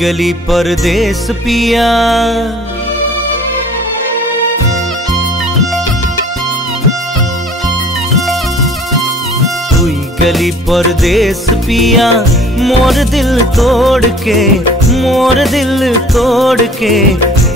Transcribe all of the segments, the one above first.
गली परदेस पिया। गली परदेस पिया, मोर दिल तोड़ के, मोर दिल तोड़ के।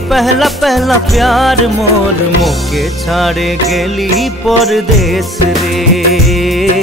पहला पहला प्यार मोर मोके छाड़े गली परदेस रे।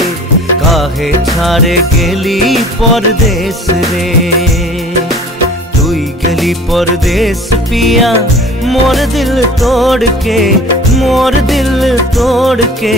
काहे छाड़े गेली परदेस रे? गली परदेस पिया, मोर दिल तोड़ के, मोर दिल तोड़ के।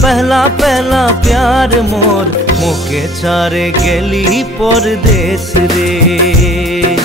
पहला पहला प्यार मोर मोके चारे गेली परदेस रे।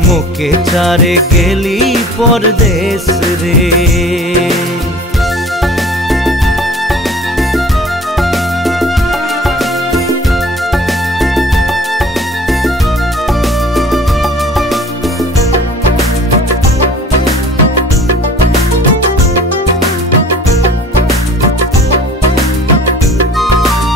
मोके चारे गेली परदेस रे।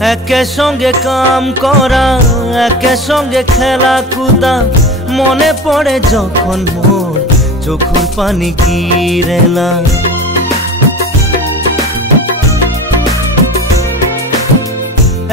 একে সঙ্গে কাম করা, একে সঙ্গে খেলা কুদা। মনে পড়ে যখন মোর চোখুর পানি গিরেলা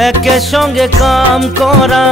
একে সঙ্গে কাম করা,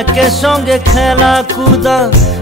একে সঙ্গে খেলা কুদা।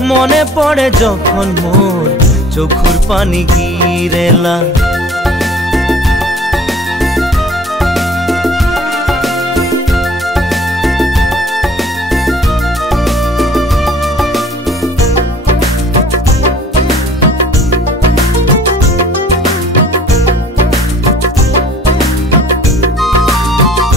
মনে পড়ে যখন মোর চোখুর পানি গিরেলা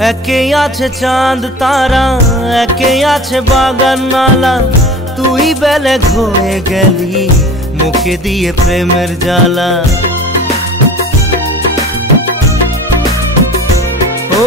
একে আছে চাঁদ তারা, একে আছে বাগান নালা তুই বেলে ঘয়ে গেলি, মুখে দিয়ে প্রেমের জ্বালা। ও,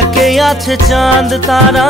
একে আছে চাঁদ তারা,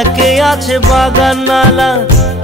একে আছে বাগান নালা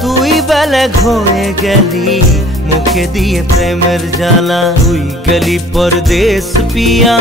তুই বেলে ঘয়ে গেলি মুখে দিয়ে প্রেমের জ্বালা তুই গলি परदेस पिया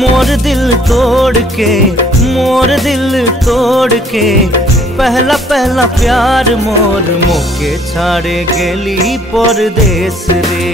मोर दिल तोड़ के मोर दिल तोड़ के पहला पहला प्यार मोर मोके छाड़े गेली परदेस रे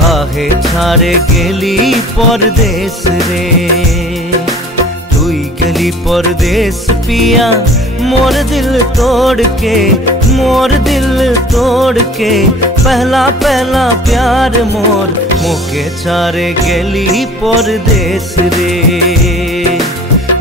काहे छाड़े गेली परदेस रे তুই গলি परदेस पिया मोर दिल तोड़ के, मोर दिल तोड़ के, पहला पहला प्यार मोर मोके छारे गेली परदेस रे।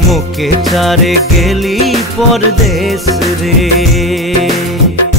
मोके छारे गेली परदेस रे।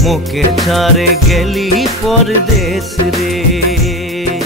मोके छारे गेली परदेस रे।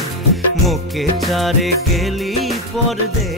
मोके छारे गेली परदेस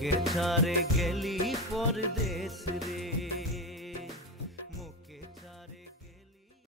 के गेछारे गेली परदेश रे।